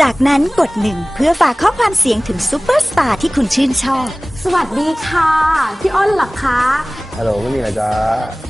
จากนั้นกดหนึ่งเพื่อฝากข้อความเสียงถึงซูเปอร์สตาร์ที่คุณชื่นชอบ สวัสดีค่ะ พี่อ้นเหรอคะ ฮัลโหลไม่มีอะไรจ้า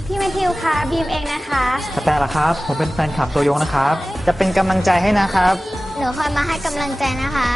พี่แมทธิวคะบีมเองนะคะแต่ละครับ ผมเป็นแฟนคลับตัวยงนะครับ จะเป็นกำลังใจให้นะครับ หนูคอยมาให้กำลังใจนะคะ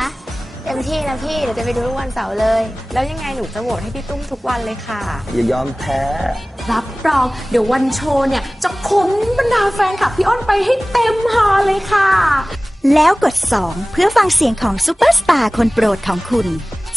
เต็มที่นะพี่เดี๋ยวจะไปดูทุกวันเสาร์เลย แล้วยังไงหนูจะโหวตให้พี่ตุ้มทุกวันเลยค่ะ อย่ายอมแพ้ รับรองเดี๋ยววันโชว์เนี่ย จะขนบรรดาแฟนคลับพี่อ้นไปให้เต็มฮอลเลยค่ะ แล้วกด 2 เพื่อฟังเสียงของซูเปอร์สตาร์คนโปรดของคุณ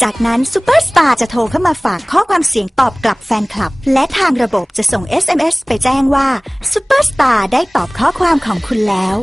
จากนั้นซูเปอร์สตาร์จะโทรเข้ามาฝากข้อความเสียงตอบกลับแฟนคลับ และทางระบบจะส่ง SMS ไปแจ้งว่าซูเปอร์สตาร์ได้ตอบข้อความของคุณแล้ว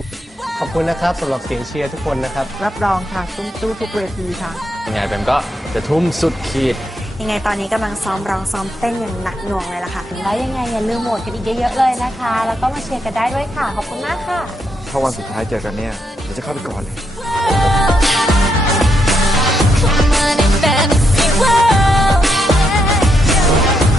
ขอบคุณนะครับสำหรับเสียงเชียร์ทุกคนนะครับ รับรองค่ะตุ้มตู้ทุกเวทีค่ะ ยังไงแบมก็จะทุ่มสุดขีด ยังไงตอนนี้กำลังซ้อมร้องซ้อมเต้นอย่างหนักหน่วงเลยล่ะค่ะ แล้วยังไงอย่าลืมโหวตกันอีกเยอะๆเลยนะคะ แล้วก็มาเชียร์กันได้ด้วยค่ะ ขอบคุณมากค่ะ ถ้าวันสุดท้ายเจอกันเนี่ยเดี๋ยวจะเข้าไปก่อนเลย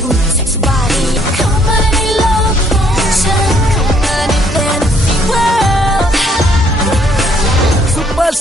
ซู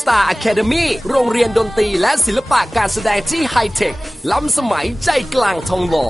เปอร์สตาร์อะคาเดมีโรงเรียนดนตรีและศิลปะการแสดงที่ไฮเทค ล้ำสมัยใจกลางทองหล่อ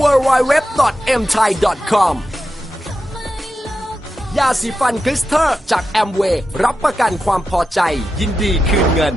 w w w m t h a i c o m ยาสีฟันคริสเตอร์จากแอมเวย์รับประกันความพอใจ ยินดีคืนเงิน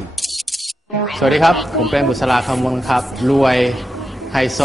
สวัสดีครับ ผมเป็นบุษราคำวงครับ รวย ไฮโซ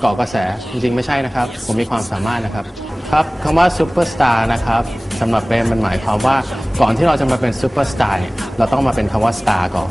เกาะกระแส จริงๆ ไม่ใช่นะครับ ผมมีความสามารถนะครับ ครับคำว่าซูเปอร์สตาร์นะครับสำหรับเป็นมันหมายความว่าก่อนที่เราจะมาเป็นซูเปอร์สตาร์เนี่ยเราต้องมาเป็นคำว่าสตาร์ก่อน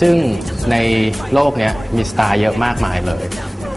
ซึ่งในโลกเนี้ยมีสตาร์เยอะมากมายเลย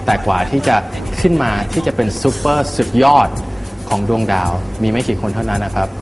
แต่กว่าที่จะขึ้นมาที่จะเป็นซูเปอร์สุดยอดของดวงดาว มีไม่กี่คนเท่านั้นนะครับ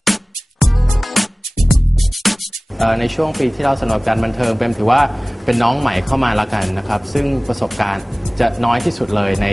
เอ่อในช่วงปีที่เราสำหรับการบันเทิงเป็นถือว่าเป็นน้องใหม่เข้ามาละกันนะครับซึ่งประสบการณ์จะน้อยที่สุดเลยใน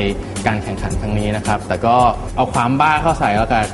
การแข่งขันครั้งนี้นะครับ แต่ก็เอาความบ้าเข้าใส่แล้วกัน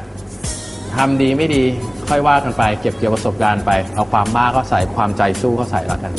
ทำดีไม่ดีค่อยว่ากันไปเก็บเกี่ยวประสบการณ์ไป เอาความบ้าเข้าใส่ความใจสู้เข้าใส่แล้วกัน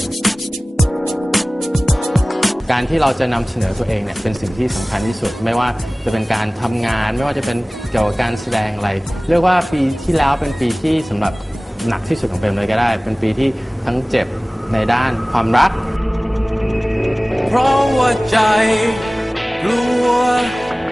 การที่เราจะนำเสนอตัวเองเนี่ยเป็นสิ่งที่สำคัญที่สุด ไม่ว่าจะเป็นการทำงาน ไม่ว่าจะเป็นเกี่ยวกับการแสดงอะไร เรียกว่าปีที่แล้วเป็นปีที่สำหรับ หนักที่สุดของเปรมเลยก็ได้ เป็นปีที่ทั้งเจ็บในด้านความรัก เพราะว่าใจกลัว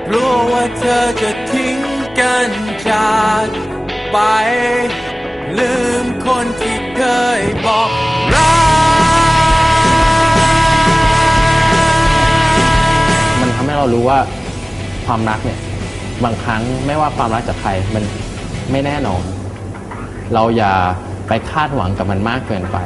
กลัวว่าเธอจะทิ้งกันจากไป ลืมคนที่เคยบอกรัก มันทำให้เรารู้ว่าความรักเนี่ย บางครั้งไม่ว่าความรักจากใครมันไม่แน่นอน เราอย่าไปคาดหวังกับมันมากเกินไป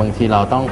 บางทีเราต้อง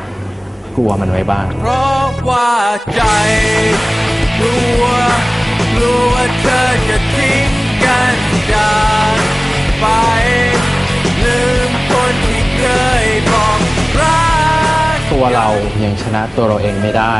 กลัวมันไว้บ้าง เพราะว่าใจกลัวกลัวว่าเธอจะทิ้งกันจากไป ลืมคนที่เคยบอกรักตัวเรายังชนะตัวเราเองไม่ได้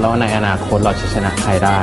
แล้วในอนาคตเราจะชนะใครได้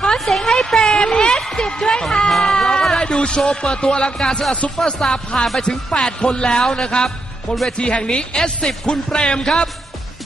ขอเสียงให้เปรมเอสสิบด้วยค่ะ เราก็ได้ดูโชว์เปิดตัวอลังการสำหรับซุปเปอร์สตาร์ผ่านไปถึง 8 คนแล้วนะครับ บนเวทีแห่งนี้ S10 คุณเปรมครับ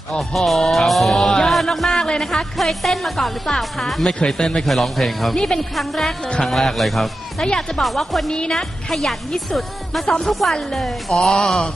โอ้โหครับผม ยอดมากๆเลยนะคะ เคยเต้นมาก่อนหรือเปล่าคะ ไม่เคยเต้นไม่เคยร้องเพลงครับ นี่เป็นครั้งแรกเลย ครั้งแรกเลยครับ แล้วอยากจะบอกว่าคนนี้นะ ขยันที่สุด มาซ้อมทุกวันเลย อ๋อ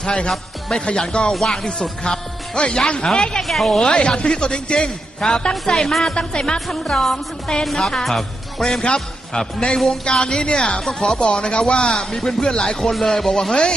ใช่ครับ ไม่ขยันก็ว่างที่สุดครับ เฮ้ยยังเอ้าเอ๊ะยังไงโอ้ยขยันที่สุดจริง ครับ ตั้งใจมากตั้งใจมากทั้งร้องทั้งเต้นนะคะ ครับๆ เปรมครับ ครับ ในวงการนี้เนี่ยต้องขอบอกนะครับว่ามีเพื่อนๆหลายคนเลย บอกว่าเฮ้ย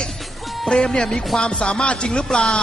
เปรมเนี่ยมีความสามารถจริงหรือเปล่า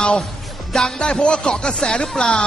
ดังได้เพราะว่าเกาะกระแสหรือเปล่า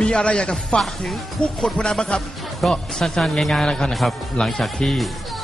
มีอะไรอยากจะฝากถึงผู้คนคนนั้นบ้างครับ ก็สั้นๆง่ายๆแล้วกันนะครับ หลังจากที่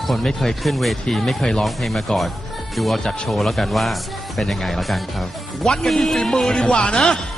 คนไม่เคยขึ้นเวที ไม่เคยร้องเพลงมาก่อน ดูเอาจากโชว์แล้วกันว่าเป็นยังไงแล้วกันครับ วัดกันที่ฝีมือดีกว่านะใช่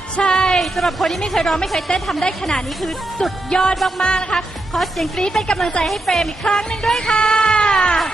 สำหรับคนที่ไม่เคยร้องไม่เคยเต้นทำได้ขนาดนี้คือสุดยอดมากๆนะคะ ขอเสียงกรี๊ดเป็นกำลังใจให้เฟรมอีกครั้งหนึ่งด้วยค่ะ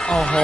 โอ้โห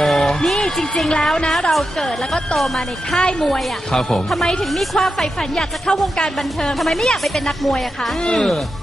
นี่จริงๆแล้วนะ เราเกิดแล้วก็โตมาในค่ายมวยอะครับผม ทำไมถึงมีความใฝ่ฝันอยากจะเข้าวงการบันเทิงทำไมไม่อยากไปเป็นนักมวยอะคะ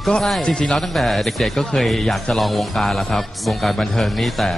ก็จริงๆแล้วตั้งแต่เด็กๆก็เคยอยากจะลองวงการแล้วครับ วงการบันเทิงนี่แต่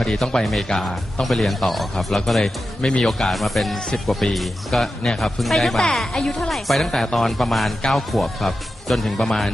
พอดีต้องไปอเมริกาต้องไปเรียนต่อครับ แล้วก็เลยไม่มีโอกาสมาเป็น 10 กว่าปี ก็เนี่ยครับเพิ่งไปได้ตั้งมาแต่อายุเท่าไหร่คะไปตั้งแต่ตอนประมาณ 9 ขวบครับ จนถึงประมาณ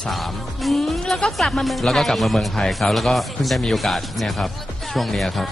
23 อืมแล้วก็กลับมาเมืองไทย แล้วก็กลับมาเมืองไทยครับ แล้วก็เพิ่งได้มีโอกาสเนี่ยครับช่วงเนี้ยครับ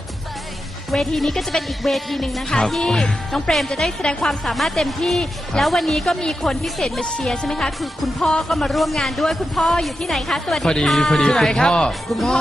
เวทีนี้ก็จะเป็นอีกเวทีหนึ่งนะคะ ครับที่น้องเปรมจะได้แสดงความสามารถเต็มที่แล้ววันนี้ก็มีคนพิเศษมาเชียร์ใช่ไหมคะคือคุณพ่อก็มาร่วมงานด้วยคุณพ่ออยู่ที่ไหนคะสวัสดีพอดีค่ะพอดีคุณพ่อคุณพ่อ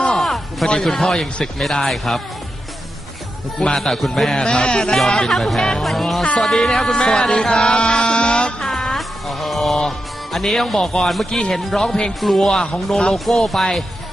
พอดีคุณพ่อยังศึกไม่ได้ครับ มาแต่คุณแม่ครับ คุณแม่ยอมบินมาแทนสวัสดีค่ะสวัสดีนะครับคุณแม่สวัสดีครับค่ะโอ้โหอันนี้ต้องบอกก่อนเมื่อกี้เห็นร้องเพลงกลัวของโนโลโก้ไป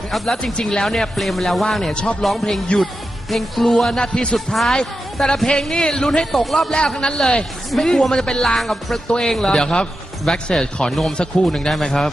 นะครับแล้วจริง ๆ แล้วเนี่ยเปรมเวลาว่างเนี่ยชอบร้องเพลงหยุด เพลงกลัวนาทีสุดท้าย แต่ละเพลงนี่ลุ้นให้ตกรอบแรกทั้งนั้นเลย ไม่กลัวมันจะเป็นลางกับตัวเองเหรอ เดี๋ยวครับแบ็กเซจขอนวมสักครู่หนึ่งได้ไหมครับ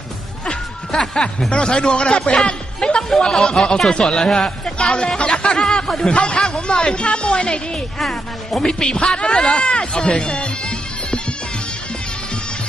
ไม่ต้องใช้นวมก็ได้คจัรับดเปรกามรไม่ต้องนวมหรเอาอกเอาเอาจัดกรสดๆเลยฮะ จัดการเลยเอาเลยอ่าขอดูเข้าข้างผมหน่อยดูท่ามวยหน่อยดิ อ่า มาเลยโอ้มีปีพาดมาด้วยเหรอาเอาเพลง ชิญ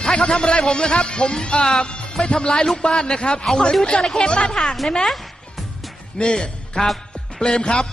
ให้เขาทำอะไรผมนะครับ ผมเอ่อไม่ทำร้ายลูกบ้านนะครับ เอา ขอเลยดูจระเข้ป้าถางได้ไหมนี่ ครับ เปรมครับ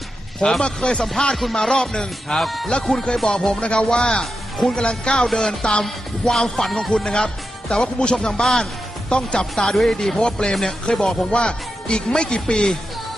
ผมครับมาเคยสัมภาษณ์คุณมารอบหนึ่งครับ และคุณเคยบอกผมนะครับว่าคุณกำลังก้าวเดินตามความฝันของคุณนะครับ แต่ว่าคุณผู้ชมทางบ้านต้องจับตาด้วยให้ดีเพราะว่าเปรมเนี่ยเคยบอกผมว่าอีกไม่กี่ปี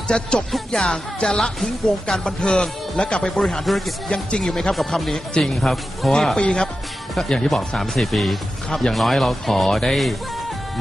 จะจบทุกอย่างจะละทิ้งวงการบันเทิง และกลับไปบริหารธุรกิจยังจริงอยู่ไหมครับกับคำนี้จริงครับ เพราะว่ากี่ปีครับ ก็อย่างที่บอก 3 4 ปี ครับอย่างน้อยเราขอได้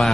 มา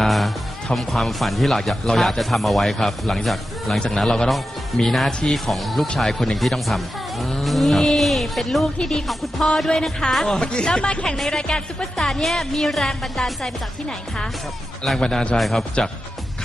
ทำความฝันที่เราอยากเราอยากจะทำเอาไว้ครับ หลังจาก หลังจากนั้นเราก็ต้องมีหน้าที่ของลูกชายคนหนึ่งที่ต้องทำนี่เป็นลูกที่ดีของคุณพ่อด้วยนะคะ โอ้เมื่อกี้แล้วมาแข่งในรายการซูเปอร์สตาร์เนี่ยมีแรงบันดาลใจมาจากที่ไหนคะ แรงบันดาลใจครับจาก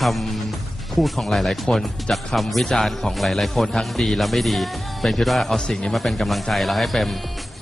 คำพูดของหลาย ๆ คน จากคำวิจารณ์ของหลาย ๆ คนทั้งดีและไม่ดี เป็นคิดว่าเอาสิ่งนี้มาเป็นกำลังใจแล้วให้เป็น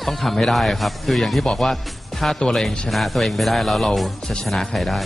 ต้องทำให้ได้ครับ คืออย่างที่บอกว่าถ้าตัวเราเองชนะตัวเองไม่ได้แล้วเราจะชนะใครได้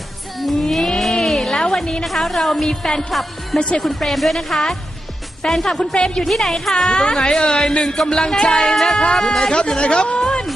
นี่แล้ววันนี้นะคะเรามีแฟนคลับมาเชียร์คุณเปรมด้วยนะคะ แฟนคลับคุณเปรมอยู่ที่ไหนคะอยู่ตรงไหนเอ่ยหนึ่งกำลังใจนะครับอยู่ไหนครับอยู่ไหนครับณ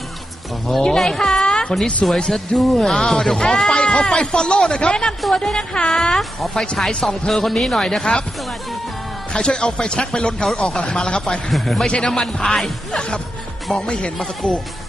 โอ้โหอยู่ไหนคะ คนนี้สวยซะด้วยอ้าวเดี๋ยวขอไฟขอไฟฟอลโล่หน่อยครับแนะนำตัวด้วยนะคะ ขอไฟฉายส่องเธอคนนี้หน่อยนะครับ สวัสดีค่ะใครช่วยเอาไฟแช็กไปลนแถวออกมาแล้วครับไป ไม่ใช่น้ำมันพายครับ มองไม่เห็นมาสักครู่ก็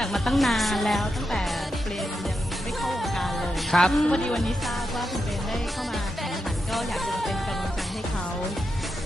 จักมาตั้งนานแล้วตั้งแต่เปรมยังไม่เข้าวงการเลยครับ พอดีวันนี้ทราบว่าคุณเปรมได้เข้ามาแข่งขันก็อยากจะมาเป็นกำลังใจให้เขา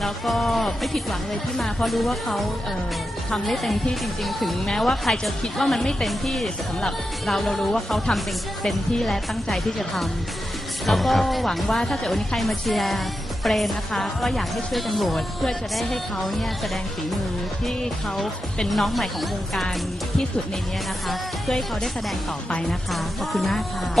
แล้วก็ไม่ผิดหวังเลยที่มาเพราะรู้ว่าเขาเอ่อทำได้เต็มที่จริง ๆ ถึงแม้ว่าใครจะคิดว่ามันไม่เต็มที่สำหรับเราเรารู้ว่าเขาทำเต็มเต็มที่และตั้งใจที่จะทำแล้วก็หวังว่าถ้าเกิดวันนี้ใครมาเชียร์ เปรมนะคะก็อยากให้ช่วยกันโหวตเพื่อจะได้ให้เขาเนี่ยแสดงฝีมือที่เขาเป็นน้องใหม่ของวงการที่สุดในเนี้ยนะคะเพื่อให้เขาได้แสดงต่อไปนะคะขอบคุณมากค่ะ โ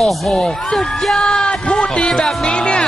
อ้โห สุดยอด พูดดีแบบนี้เนี่ย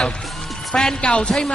แฟนเก่าใช่ไหม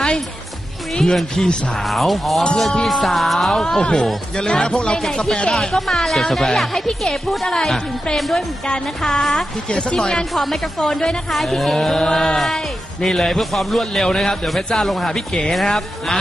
เพื่อนพี่สาว อ๋อเพื่อนพี่สาว โอ้โห อย่าลืมนะพวกเราเก็บสไหนๆแปพี่ร์ได้เก๋ก็มาแล้เก็วบสแปนะร์อยากให้พี่เก๋พูดอะไรอะ ถึงเปรมด้วยเหมือนกันนะคะพี่เก๋สักทีหมน่อย งานขอไมโครโฟนด้วยนะคะให้พี่เก๋ด้วย นี่เลยเพื่อความรวดเร็วนะครับ เดี๋ยวเพชรจ้าลงหาพี่เก๋นะครับมา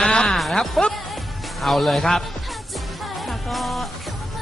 นะครับปุ๊บเอาเลยครับ ค่ะก็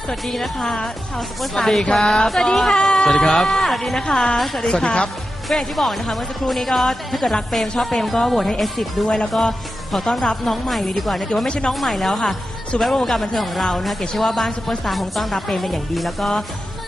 สวัสดีนะคะ ชาวซุปเปอร์สสวัตาสร์ดีครับ สวัสดีค่ะ สวัสดีครับ สวัสดีนะคะ สวัสดีสวัสดีครับ ก็อย่างที่บอกนะคะเมื่อสักครู่นี้ก็ถ้าเกิดรักเปรมชอบเปรมก็โหวตให้ S10 ด้วย แล้วก็ขอต้อนรับน้องใหม่เลยดีกว่านะเกดว่าไม่ใช่น้องใหม่แล้วค่ะสู่แวดวงการบันเทิงของเรานะคะเกดเชื่อว่าบ้านซุปเปอร์สตาร์คงต้อนรับเปรมเป็นอย่างดี แล้วก็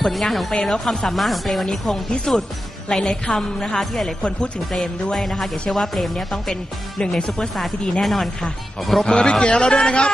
ผลงานของเปรมแล้วก็ความสามารถของเปรมวันนี้คงพิสูจน์หลายๆคำนะคะ ที่หลายๆคนพูดถึงเปรมด้วยนะคะเกดเชื่อว่าเปรมเนี่ยต้องเป็นหนึ่งในซุปเปอร์สตาร์ที่ดีแน่นอนค่ะขอบปคุณรบมือพี่เก๋แล้วด้วยนะครับ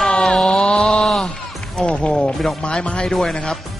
โอ้โอ้โหมีดอกไม้มาให้ด้วยนะครับติดค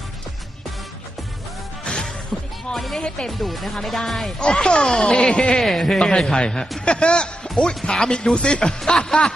อนี่ไม่ให้เปรมดูดนะคะไม่ได้ โอ้โหนี่ต้องให้ใครฮะ อุ้ยถามอีกดูสิ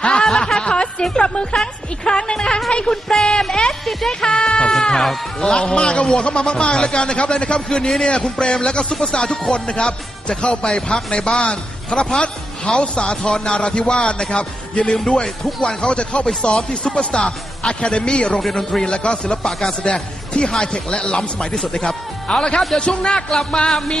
เอาละค่ะขอเสียงปรบมือครั้งอีกครั้งหนึ่งนะคะ ให้คุณเปรมเอสสิบด้วยค่ะ ขอบคุณครับ รักมากก็โหวตเข้ามามากๆแล้วกันนะครับและในค่ำคืนนี้เนี่ยคุณเปรมและก็ซุปเปอร์สตาร์ทุกคนนะครับ จะเข้าไปพักในบ้านธนพัฒน์เฮาส์สาทรนาราธิวาสนะครับ อย่าลืมด้วยทุกวันเขาจะเข้าไปซ้อมที่ซุปเปอร์สตาร์อะคาเดมี่โรงเรียนดนตรี และก็ศิลปะการแสดงที่ไฮเทคและล้ำสมัยที่สุดนะครับ เอาละครับ เดี๋ยวช่วงหน้ากลับมามี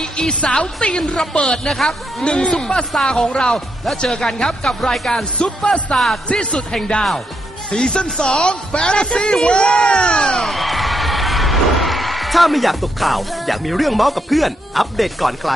อีสาวตีนระเบิดนะครับหนึ่งซุปเปอร์สตาร์ของเรา แล้วเจอกันครับกับรายการซุปเปอร์สตาร์ที่สุดแห่งดาวซีซั่น2 Fantasy World ถ้าไม่อยากตกข่าว อยากมีเรื่องเมาส์กับเพื่อน อัปเดตก่อนใคร